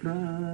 প্রাণের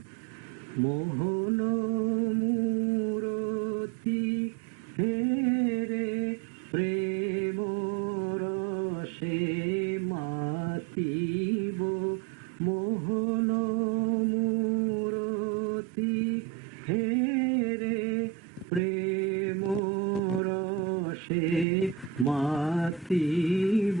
মাতিব।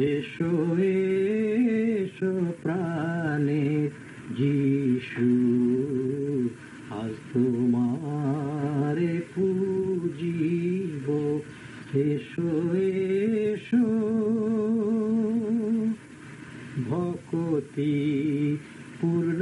এসো এসো প্রাণে যিশু আজ তোমারে পুজিব। এসো এসো ভকতি পূর্ণ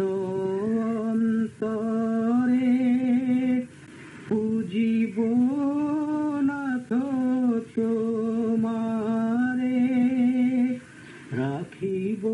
পুজিব। রাখিব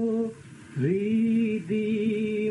হৃদি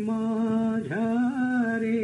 মাঝারে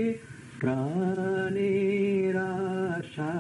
প্রাণের আশা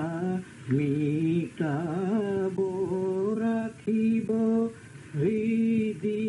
মিটাব, রাখিব হৃদি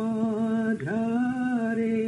মাঝারে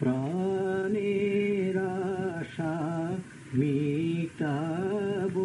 প্রাণের আশা মিটাব।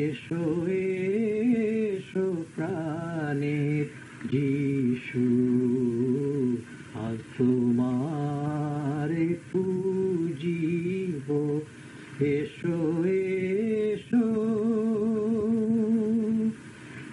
এসো এসো প্রাণের যিশু এসো এসো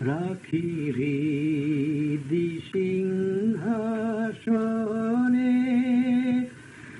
রাখি হৃদি সিংহাসনে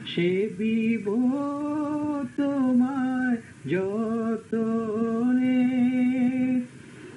সে বিব তোমায় যতনে।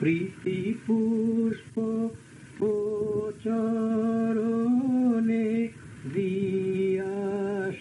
প্রীতি পুষ্প চরণে দিয়া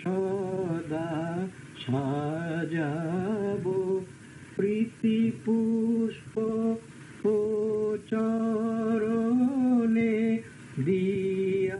সদা সাজাব প্রীতি পুষ্প ও চরণে দিয়া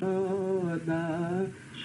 সদা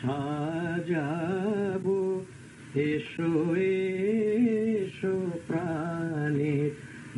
সাজাব। এসো এসো প্রাণে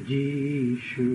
যিশু,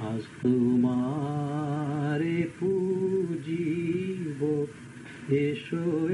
আজ তোমারে পুজিব। এসো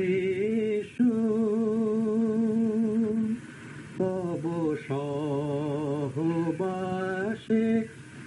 সহবাসে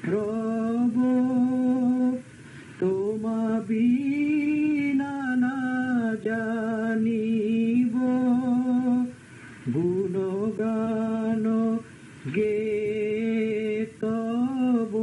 রব তোমা বিনা না জানিব গুণগান গে তব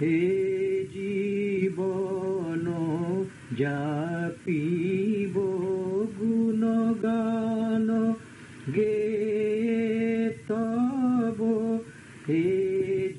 হে জীবন জাপিব গুণগান গে তব হে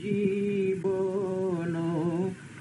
জীবন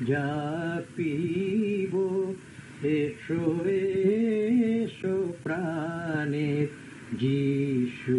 জাপিব এসো এসো প্রাণের যিশু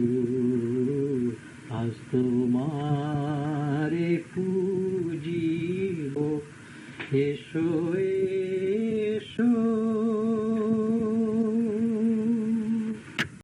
আজ তোমারে পুজিব। এসো